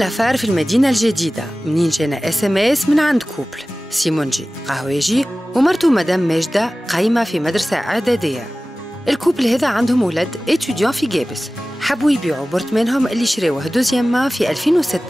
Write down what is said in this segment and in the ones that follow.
L'affaire في المدينة الجديدة. منين جانا SMS من عند couple. سي المنجي قهواجي ومرته مدام ماجدة قايمة في مدرسة إعدادية. ال couple هذا عندهم ولد étudiant في جابس. حبوا يبيعوا appartement هم اللي شراوه deuxième في 2006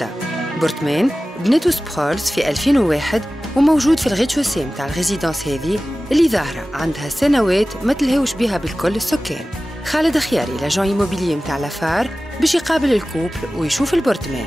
appartement بنته SPROLS في 2001 وموجود في ال rez-de-chaussée متاع ال résidence هذه اللي ظاهرة عندها سنوات ما تلهوش بها بالكل السكان. خالد خياري l'agent immobilier متاع L'affaire باش يقابل ال couple ويشوف ال appartement.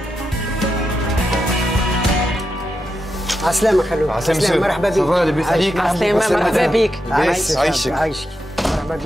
عسلامة خلوك عسلامة عسلامة. مرحبا بك صباح لاباس عليك؟ عسلامة مرحبا بك عايش- عايشك. عايشك. مرحبا بك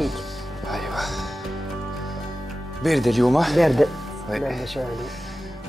أيوه. باردة اليوم؟ باردة. باردة شوية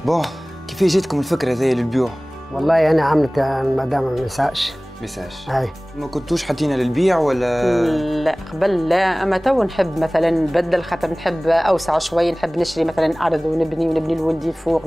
bon كيفاش جاتكم الفكرة هذيا للبيوع؟ والله أنا عملت مدام ما نساش message هاي ما كنتوش حاطينها للبيع ولا؟ لا قبل لا أما تو نحب مثلا نبدل خاطر نحب أوسع شوية نحب نشري مثلا أرض ونبني ونبني لولدي فوق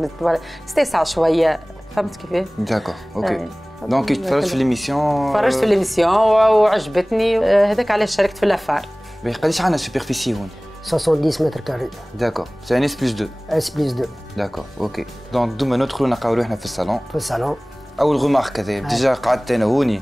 نستسع شوية. فهمت كيفاه؟ d'accord OK. أي. donc كي تفرجت في l'émission فرجت في l'émission وعجبتني. آه، هذاك علاش شاركت في L'affaire باهي قداش عندنا superficie هون. 70 mètres carrés. d'accord. c'est un S plus 2 S plus 2 d'accord. OK. donc دوما ندخلوا نلقاو روحنا في الصالون. في الصالون. أول remarque هذا déjà قعدت أنا هوني. آه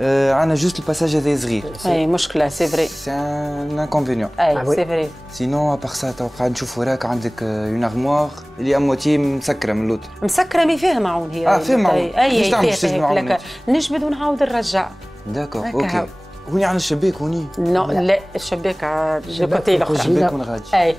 عندنا juste ال passage هذا صغير اي مشكله c'est vrai c'est un inconvénient اي. c'est vrai sinon à part ça تو قاعد نشوف وراك عندك une armoire اللي à moitié مسكره من اللوتر مسكره مي فيها معون هي آه، فيها معون. اي اي؟ نجبد ونعاود نرجع d'accord OK. هوني عندنا الشباك هوني نو لا الشباك على ال côté الآخر الكوزينة. شباك من غادي اي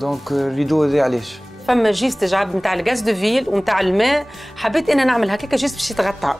donc ال rideau هذا علاش فما juste جعب نتاع ال gaz de ville ونتاع الماء. حبيت أنا نعمل هكاك juste باش يتغطى.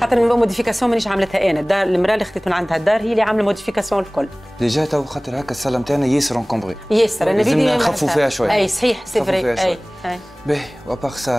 خاطر modification مانيش عملتها أنا. الدار المرأة اللي خديت من عندها الدار هي اللي عاملة modification الكل. déjà تو خاطر هكا الصاله نتاعنا ياسر encombrée ياسر أنا بدي نخفوا فيها شوية. أي صحيح c'est vrai شوية. أي أي. باهي و à part ça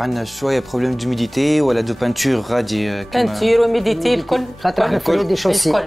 عندنا شوية problème d'humidité ولا de peinture غادي كيما peinture و humidité الكل. خاطر إحنا في rez-de-chaussée الكل.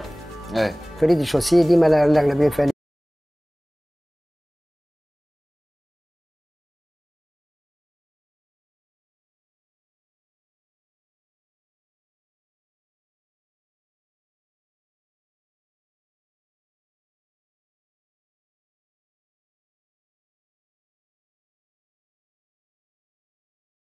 في ريدي شوسي ديما الأغلبية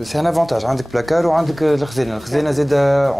بس un avantage عندك بلاكار وعندك الخزانه الخزانه زاد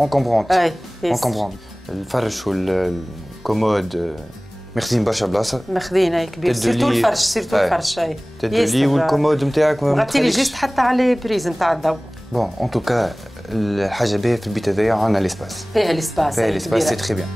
encombrante اي يس. encombrante الفرش وال commode مخزين برشا بلاصه ماخذين اي كبير surtout. الفرش surtout. الفرش اي تدلي وال commode نتاعك ما غطي لي juste حتى على prise نتاع الضوء bon en tout cas الحاجة باهيه في البيت هذايا عندنا l'espace فيها ال espace فيها l'espace c'est. très bien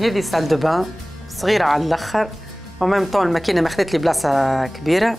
هذه سال دو بان صغيره على الآخر وميم طون الماكينة ما خذت لي بلاصة كبيرة.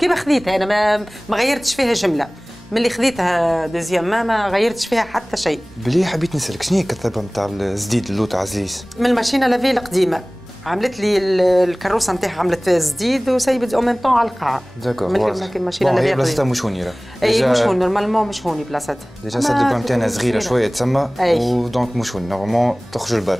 كيما خذيتها أنا ما ما غيرتش فيها جملة. ملي خذيتها دوزيام ما ما غيرتش فيها حتى شيء. بلي حبيت نسألك شنو هي الكثبه نتاع الزديد اللوت عزيز؟ من الماشينة لافي القديمه عملت لي ال- الكروسة نتاعها عملت جديد وسيبت أو ميم طون على القاعه داكور من. الماشينه بون، هي لافي بلاصتها القديمة. مش هوني راه إي ديجا- مش هون نورمالمون مش هوني بلاصتها. ديجا بان نتاعنا صغيرة شوية تسمى. ودونك مش هوني نورمالمون تخرج البر.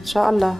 إن شاء الله.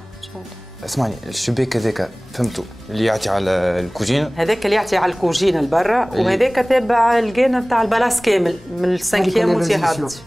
اسمعني الشباك هذاك فهمتوا اللي يعطي على الكوجينه هذاك اللي يعطي على الكوجينه لبرا وهذاك تابع الجينا نتاع البلاص كامل من السانكيام الريزوليسيون. هابط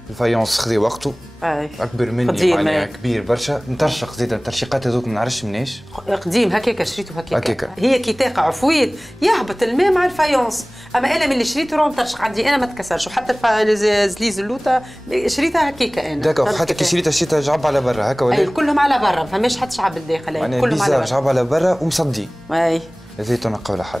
الفايونس خذي وقته. أي. أكبر مني معناها أي. كبير برشا. نترشق زيد الترشيقات هذوك ما نعرفش مناش قديم هكاك شريته هكاك. هكاكا. هي كي تاقع عفويت يهبط الماء مع الفايونس أما أنا من اللي شريته راه مطرشق عندي أنا ما تكسرش. وحتى الزليز اللوطه شريتها هكاكا أنا. فهمت حتى كي؟ شريتها شريتها جعب على برا. هكا ولا؟ كلهم على برا. ما فماش حتى شعب الداخل أي، كلهم على برا. جعب على برا ومصدي. أي. هذه تنقى حل.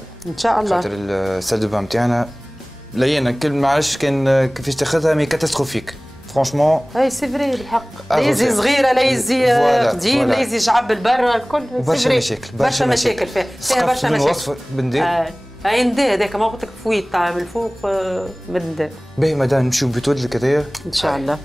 إن شاء الله. خاطر بان نتاعنا لينا كل ما عرفتش كان كيفاش تاخذها مي كاتاستروفيك. فرونشمون أي سي فري بالحق آه، لا يزي فهمت. صغيرة لا يزي فوالا، قديم لا فوالا. يزي شعب البرا الكل. برشا. مشاكل برشا مشاكل. فيها. فيها برشا مشاكل. وصف بندي آه. هذاك ما قلت لك فويت طالع من الفوق آه، بندى باهي مدام نمشيو بيتود الكتاير إن شاء الله.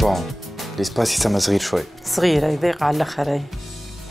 bon l'espace يسمى صغير شوي صغيرة يضيق على الآخر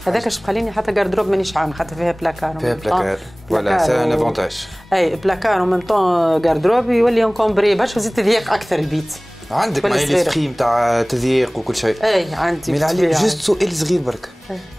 هذاك اش بخليني حتى garde-robe مانيش عامل خاطر فيها بلاكار فيها placard voilà c'est un avantage أي placard و même ton garde-robe يولي encombré برشا وزيد تضيق أكثر البيت. عندك معناها. l'esprit نتاع تضييق وكل شيء. أي عندي mais علي. juste سؤال صغير برك.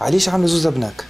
علاش عاملة زوز أبناك؟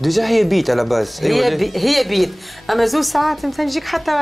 déjà هي بيت à la base هي بي هي بيت. أما زوج ساعات مثلا يجيك حتى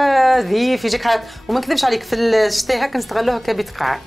ضيف يجيك حتى وما نكذبش عليك في الشتاء هكا نستغلوها كبيت قاعد.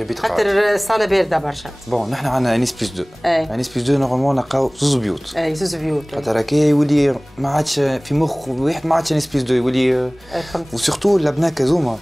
بيت. خاطر الصالة باردة برشا bon نحن عندنا un S plus 2 أي. un S plus 2 normalement نلقاو زوز بيوت اي زوج بيوت خاطر هكا يولي ما عادش في مخ واحد ما عادش un S plus 2 يولي فهمت. وسورتو الابناء كازوما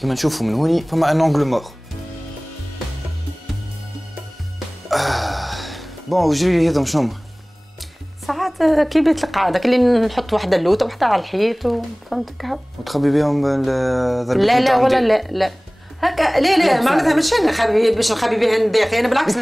كيما نشوفوا من هوني فما ان اونغل مور بون وجري لي هذا شنو هما؟ ساعات كي بيت القاعدة اللي نحط وحدة اللوطه وحدة على الحيط وفهمتك وتخبي بهم ضربتين لا لا ولا. لا لا هكا لا لا معناتها مش أنا نخبي باش نخبي بها نداخل أنا بالعكس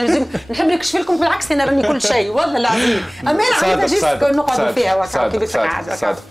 نحب نكشف لكم بالعكس أنا راني كل شيء والله العظيم أما أنا عملتها جيست نقعدوا فيها وكا كي بيت القاعده وكا. صادق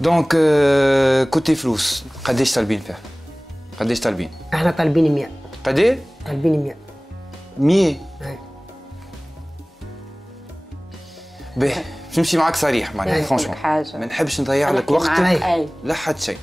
donc côté فلوس قداش طالبين فيها؟ قداش طالبين؟ إحنا طالبين 100 قداش؟ طالبين 100 100 أي. باهي باش نمشي معاك صريح معناها. franchement. ما نحبش نضيع لك وقتك. لا حد شيء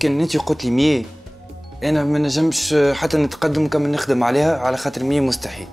كان أنت قلت لي 100 أنا ما نجمش حتى نتقدم كما نخدم عليها على خاطر 100 مستحيل.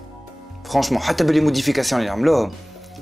franchement حتى ب les modifications اللي عملوهم.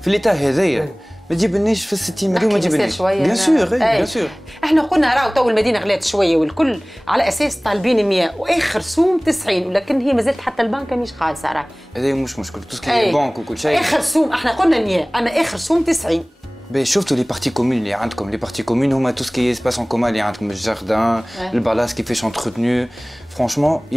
في l'état هذايا. ما تجيبنيش في ال 60 مليون ما تجيبنيش. bien. sûr أي. بيان سور. إحنا قلنا راهو تو المدينة غلات شوية والكل على أساس طالبين 100 وآخر سوم 90 ولكن هي مازالت حتى البنكه مش خالصة راه هذا مش مشكل tout ce qui أي. بانك وكل شيء. آخر سوم إحنا قلنا 100 أما آخر سوم 90 باهي شفتوا les parties communes اللي عندكم les parties communes هما tout ce qui espace en commun اللي عندكم ال jardin البلاص كيفاش entretenus franchement il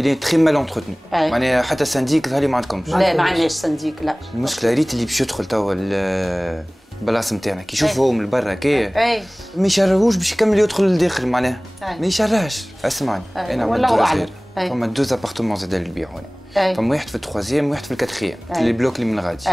est très mal entretenu. أي. معناها حتى ال syndic ظهر لي ما عندكمش لا ما عندناش syndic لا المشكلة ريت اللي باش يدخل توا ال- البلاصه نتاعنا كي يشوفوا من برا كي اي ما يشرهوش باش يكمل يدخل للداخل معناها أي. ما يشرهش اسمعني أي. أنا والله عملت أعلم. صغير أي. فما زوز appartements زاد اللي يبيعوني أي. فما واحد في ال troisième وواحد في ال quatrième في أي. les blocs اللي من غادي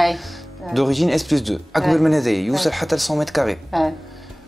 d'origine S plus 2 اكبر. من هذايا يوصل حتى ل 100 mètres carrés اي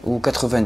و 90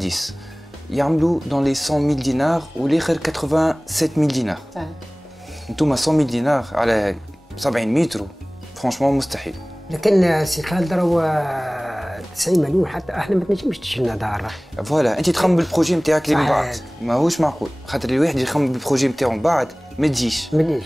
يعملوا donc لي 100 000 دينار والاخر 87 000 دينار. انتوما 100 000 دينار على 70 متر franchement مستحيل لكن سي خالد راهو 90 مليون حتى إحنا ما تنجمش تشري لنا دار. voilà انت تخمم بال projet نتاعك اللي من. بعد. ماهوش معقول. خاطر الواحد يخمم بال projet نتاعو من بعد ما تجيش. مانيش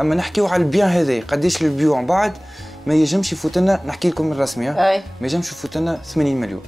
أما نحكيو على ال bien هذا قداش البيو من بعد ما يجمش يفوت لنا نحكي لكم الرسمي. ما يجمش يفوت لنا 80 مليون.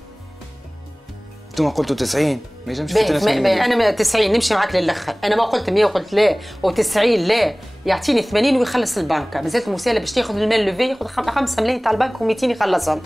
انتوما قلتوا 90 ما يجمش يفوت لنا باهي 80 ما- ما- مليون. أنا ما 90 نمشي معاك للأخر. أنا ما قلت 100 وقلت لا و90 لا. يعطيني 80 ويخلص البنكه مازالت مساله باش تاخذ المال لوفي ياخذ 5 ملايين تاع البنك و200 يخلصهم.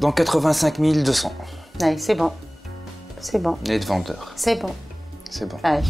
donc 85200 أي c'est bon c'est bon les vendeurs c'est bon c'est bon أي.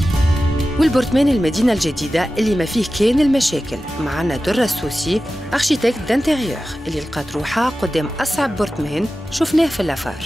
والبرتمان المدينة الجديدة اللي ما فيه كان المشاكل معنا درة السوسي architecte d'intérieur اللي لقات روحها قدام أصعب برتمان شفناه في l'affaire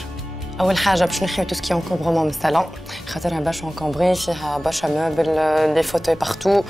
أول حاجة باش نحيو tout ce qui encombrement من الصالون خاطرها برشا encombré فيها برشا meubles les fauteuils partout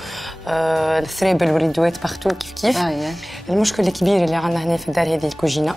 آه، الثريبل والريدوات partout كيف كيف. أي. المشكل الكبير اللي عندنا هنا في الدار هذه الكوجينة.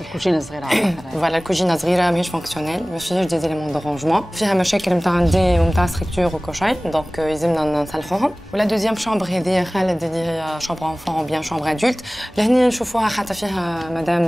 الكوجينه صغيرة على الآخر. voilà الكوجينه صغيرة ماهيش fonctionnelle ما فيهاش des éléments de rangement فيها مشاكل نتاع ندى ونتاع structure وكل donc يلزمنا نصلحوهم و la deuxième chambre هذه خالد اللي هي chambre enfant bien chambre adulte لهنا نشوفوها حتى فيها مدام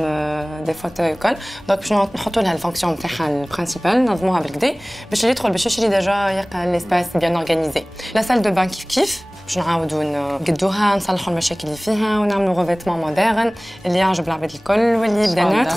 des fauteuils وكل donc باش نحطوا لها ال fonction نتاعها ال principale ننظموها بالقدا باش اللي يدخل باش يشري déjà يلقى l'espace bien organisé la salle de bain كيف كيف باش نعاودوا نقدوها نصلحوا المشاكل اللي فيها ونعملوا revêtement moderne اللي يعجب العباد الكل واللي يبدأ. neutre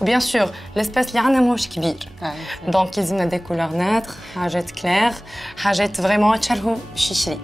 و bien sûr l'espace اللي عندنا ماهوش كبير. donc يلزمنا des couleurs neutres حاجات claires حاجات vraiment تشرهوا باش يشري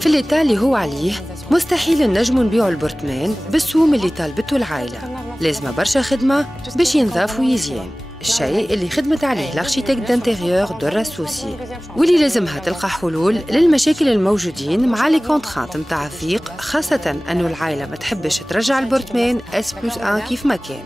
في اللي اللي هو عليه مستحيل نجموا نبيعوا البرطمان بالسوم اللي طالبته العائلة. لازمة برشا خدمة باش ينضاف ويزيان الشيء اللي خدمت عليه ال architecte d'intérieur درة السوسي واللي لازمها تلقى حلول للمشاكل الموجودين مع les contraintes نتاع الضيق خاصة أنه العائلة ما تحبش ترجع البرطمان S plus un كيف ما كان.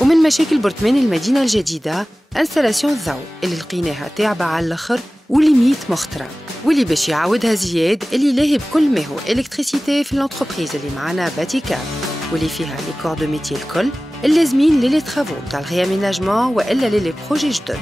ومن مشاكل برطمان المدينة الجديدة installation الضوء اللي لقيناها تعبة على الآخر وليميت مخترع واللي باش يعاودها زياد اللي لاهي بكل ما هو électricité في ال entreprise اللي معنا باتي كاب واللي فيها les corps de métier الكل اللازمين ل les travaux نتاع ال réaménagement وإلا ل les projets جدد.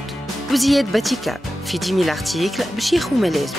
وزياد باتي كاب في 10000 articles باش ياخو ما لازم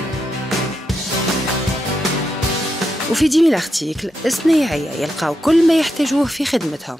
وفي 10000 articles الصنايعية يلقاو كل ما يحتاجوه في خدمتهم.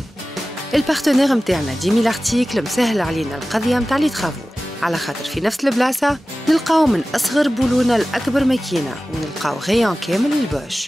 ال partenaire متاعنا 10000 articles مسهل علينا القضية متاع les travaux على خاطر في نفس البلاصة نلقاو من أصغر بولونة لأكبر ماكينة ونلقاو rayon كامل للبوش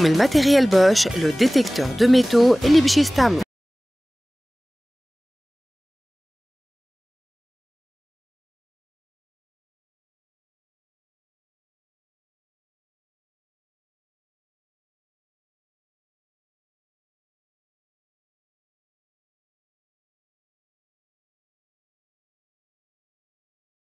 ومن ال matériel Bosch le détecteur de métaux اللي باش يستعملوا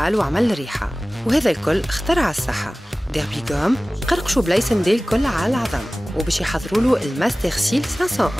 حال وعمل ريحة. وهذا الكل خطر على الصحة. Derbi gum قرقشوا بلايص ندي الكل على العظم وباش يحضروا له ال MasterSeal 501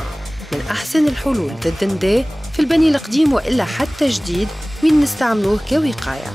من أحسن الحلول ضد النداء في البني القديم وإلا حتى جديد وين نستعملوه كوقاية.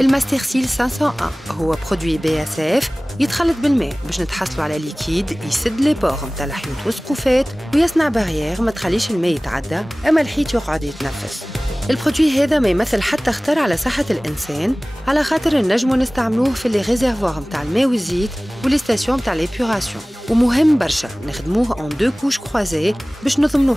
ال MasterSeal 501 هو produit BASF يتخلط بالماء باش نتحصلوا على liquide يسد les pores نتاع الحيوط والسقوفات ويصنع barrière ما تخليش الماء يتعدى أما الحيط يقعد يتنفس. ال produit هذا ما يمثل حتى خطر على صحة الإنسان على خاطر نجمو نستعملوه في les réservoirs نتاع الماء والزيت و les stations نتاع l'épuration. ومهم برشا نخدموه en deux couches croisées باش نضمنوا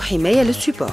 حماية لل support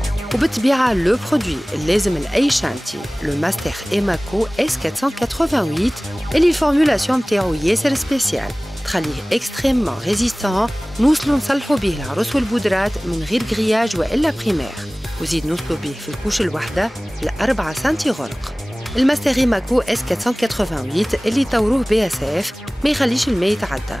وبالطبيعة le produit اللازم لأي chantier le MasterEmaco S 488 اللي ال formulation نتاعو ياسر spéciale تخليه extrêmement résistant نوصلوا نصلحوا به العرص والبوترات من غير grillage والا primaire وزيد نوصلوا به في ال couche الواحدة لأربعة سنتي غرق ال MasterEmaco S 488 اللي طوروه BASF ما يخليش الماء يتعدى.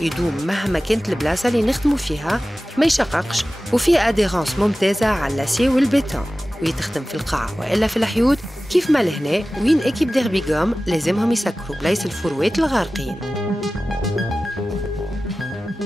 يدوم مهما كانت البلاصة اللي نخدموا فيها ما يشققش. وفيه adhérence ممتازة على l'acier وال béton. ويتخدم في القاع وإلا في الحيوط. كيف ما لهنا وين équipe Derbigum لازمهم يسكروا بلايص الفروات الغارقين.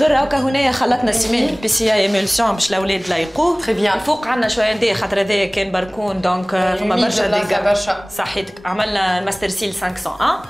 درة وكا هنايا خلطنا ciment ال PC I émulsion باش الأولاد لايقوه Très bien. الفوق عندنا شوية ندي خاطر هذايا كان balcon donc فما برشا déjà برشا. صحيتك عملنا MasterSeal 501 D'accord. أه،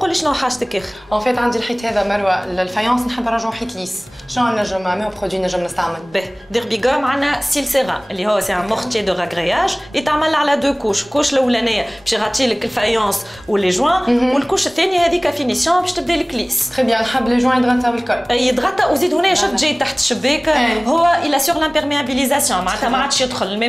قولي شنو حاجتك اخر en fait عندي الحيط هذا مروة. ال faïence نحب نرجعو حيط lisse. شنو نجم نعملو produit نجم نستعمل. به. Derbigum عندنا Sil Céram اللي هو c'est un mortier de ragréage. يتعمل على deux couches. couche الأولانية باش يغطي لك ال faïence و les joints وال couche الثانية هذيك finition باش تبدأ لك lisse. très bien نحب les joints يتغطاو الكل يتغطى وزيد هنا شفت جاي تحت الشباك. إيه. هو il assure l'imperméabilisation معناتها ما عادش يدخل الماء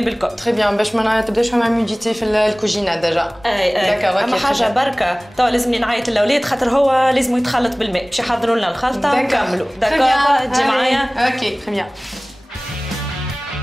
بالكل très bien باش ما تبداش فما humidité في الكوجينة déjà. أي أي. حاجة. بركة لازمني نعيط للاولاد خاطر هو لازم يتخلط بالماء. باش يحضروا لنا الخلطة. ونكملوا d'accord تجي معايا OK très bien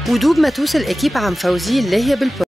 ودوب ما توصل équipe عم فوزي اللي هي بالبو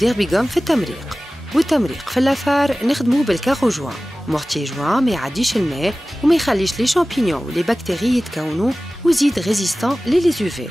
Derbigum في التمريق. والتمريق في اللافار نخدموه بال Carrojoint. mortier joint ما يعديش الماء وما يخليش les champignons و les bactéries يتكونوا ويزيد résistant لي les UV.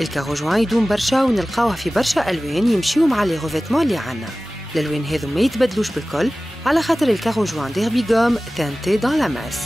ال Carrojoint يدوم برشا ونلقاوه في برشا ألوان يمشيو مع les revêtements اللي عنا. الألوان هذو ما يتبدلوش بالكل على خاطر ال Carrojoint Derbigum teinté dans la masse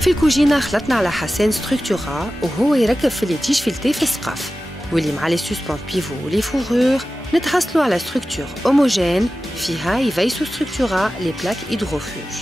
في الكوجينة خلطنا على حسان structure وهو يركب في les tiges filetées في السقف واللي مع les suspentes pivots و les fourrures نتحصلوا على structure homogène فيها يفيسو structure les plaques hydrofuges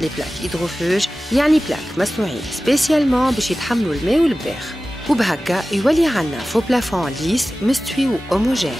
les plaques hydrofuges يعني plaques مصنوعين spécialement باش يتحملوا الماء والبخار وبهكا يولي عنا faux plafond lisse مستوي و homogène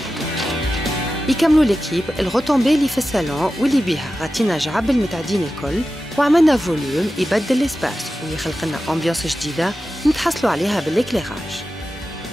يكملوا l'équipe ال retombée اللي في الصالون واللي بيها غطينا جعب المتعدين الكل وعملنا volume يبدل ال espace ويخلق لنا ambiance جديده نتحصلوا عليها بال éclairage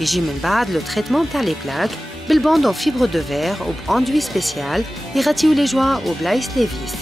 يجي من بعد le traitement تاع les plaques بال bande en fibre de verre و ب enduit spécial يغطيو les joints وبلايص les vis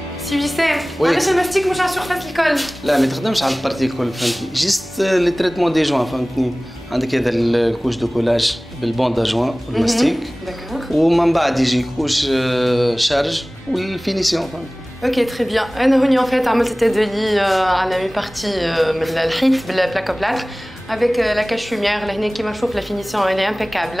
سي وسام oui. علاش ال mastic مش على surface الكل لا ما تخدمش على ال partie الكل فهمتني juste les traitements des joints فهمتني عندك هذا الكوش دو كولاج بالبوندا جوان والماستيك داكور ومن بعد يجي couche آه، charge وال finition فهمتني OK très bien أنا هوني en fait عملت tête de lit على une partie من الحيط بال placoplâtre avec la cache lumière لهنا كيما نشوف la finition elle est impeccable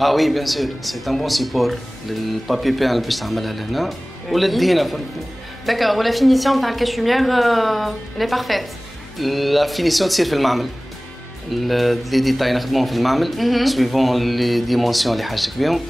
آه oui bien sûr c'est un bon support لل papier peint اللي باش تعملها لهنا وللدهينه فهمتني d'accord و la finition تاع ال cache lumière elle est parfaite la finition تصير في المعمل ال- les détails نخدموهم في المعمل suivant les dimensions اللي حاجتك بهم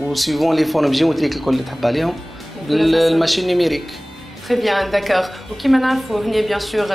و suivant les formes géométriques الكل اللي تحب عليهم بال machine numérique très bien d'accord وكيما نعرفوا هنا bien sûr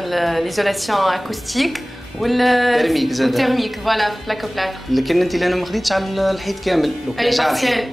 l'isolation acoustique وال thermique زادة. thermique voilà placoplâtre لكن أنت لأن ما خديتش على الحيط كامل. لو كان جا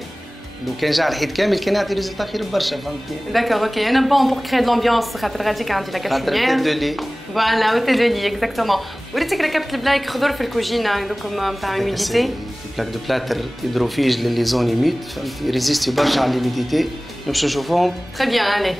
لو كان جا على الحيط كامل كان يعطي résultat خير برشا فهمتني؟ d'accord OK أنا bon pour créer de l'ambiance خاطر غاديك عندي la cache خاطر lumière tête de lit voilà وتدوني exactement وريتك ركبت البلايك خضر في الكوجينه عندكم نتاع humidité plaque de plâtre hydrofuge ل les zones humides فهمتي résister برشا على l'humidité نمشيو نشوفوهم très bien علي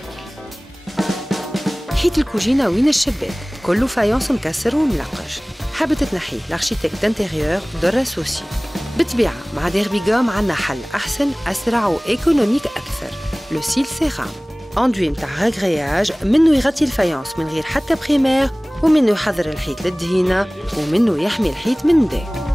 حيط الكوجينة وين الشباك؟ كله faïence مكسر وملقش. حابة تنحي ال architecte d'intérieur درة سوسي بالطبيعة مع Derbigum عنا حل أحسن أسرع و économique أكثر. le Sil Céram enduit متاع ragréage منه يغطي ال faïence من غير حتى primaire ومنه يحضر الحيط للدهينة ومنه يحمي الحيط من النداء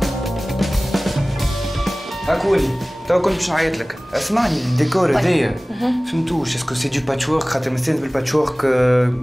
هاك ولي. تو كنت باش نعيط لك اسمعني الديكور هذايا فهمتوش est-ce que c'est du patchwork خاطر مستانس بال patchwork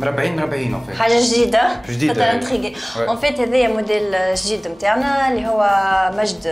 مربعين مربعين une حاجة جديده جديدة، خاطر. intrigué. en fait هذايا موديل جديد نتاعنا اللي هو مجد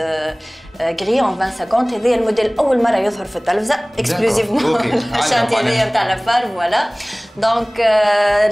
غري اون 2050 هذايا الموديل اول مره يظهر في التلفزه exclusivement. ال chantier هذايا. نتاع لافار voilà donc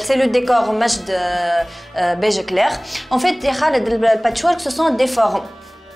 C'est le décor مجد beige clair en fait يا خالد ال patchwork ce sont des formes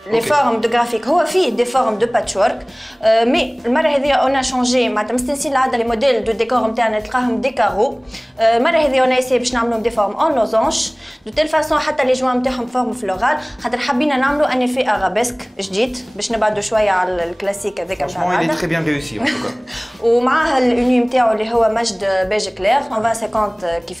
les أوكي. forme de graphique هو فيه des formes de patchwork mais المرة هذه on a changé معناتها مستنسين العاده les modèles de décor نتاعنا تلقاهم des carreaux المرة هذه on essaie باش نعملهم des formes en losange de telle façon حتى les joints نتاعهم forme florale خاطر حبينا نعملوا un effet arabesque جديد باش نبعدوا شوية على الكلاسيك هذاك نتاع franchement il est العاده très bien réussi en tout cas. ومعاها ال uni نتاعو اللي هو مجد beige clair 150 كيف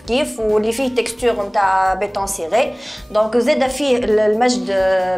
كيف واللي فيه texture نتاع béton ciré donc زاد فيه المجد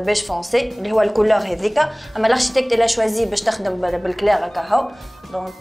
beige foncé اللي هو ال couleur هذيك أما ال architecte اللي choisit باش تخدم بال- بال clair هكا هو donc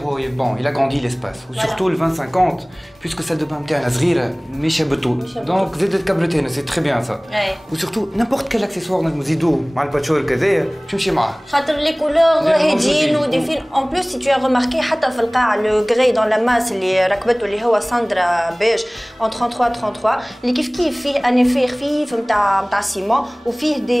oh, il est bon, il agrandit l'espace. Ou surtout le 2050, puisque salle de bain نتاعنا صغيرة مش بطول. Donc زادت كبرت هنا, bien ça. اي Ou surtout n'importe quel accessoire نجم نزيدوه مع ال patchwork هذايا تمشي معاه. خاطر لي كولور موجودين. وديفين اون بلوس سي تو ريماركي حتى في القاعه لو غري دون لا ماس اللي ركبته اللي هو ساندرا بيج اون 33 33 اللي كيف كيف فيه ان افي خفيف نتاع نتاع سيمون وفيه دي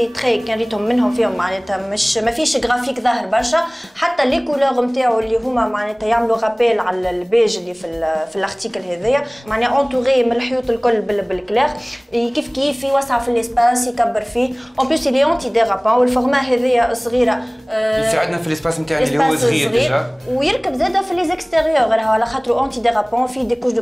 تري كان ريتهم منهم فيهم معناتها مش ما فيش جرافيك ظاهر برشا. حتى لي كولور نتاعو اللي هما معناتها يعملوا رابيل على البيج اللي في في الارتيكل هذايا. معناها اونتوري من الحيوط الكل بال- بالكلير كيف كيف يوسع في الاسباس يكبر فيه. en plus اللي antidérapant وال format هذيا صغيره آه، يساعدنا في ال espace نتاعنا اللي هو صغير déjà. ويركب زاده في les extérieurs على خاطر antidérapant فيه des couches de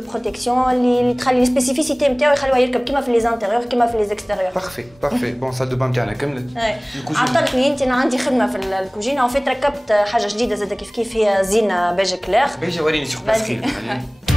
protection اللي تخلي ال spécificité نتاعو يخلوها يركب كيما في les intérieurs كيما في les extérieurs parfait parfait bon salle de bain نتاعنا كملت. اي الكوجين. عطلتني أنت أنا عندي خدمة في الكوجينة وفيت ركبت حاجة جديدة زادة كيف كيف هي زينة beige clair بيجي وريني Vas-y. خير.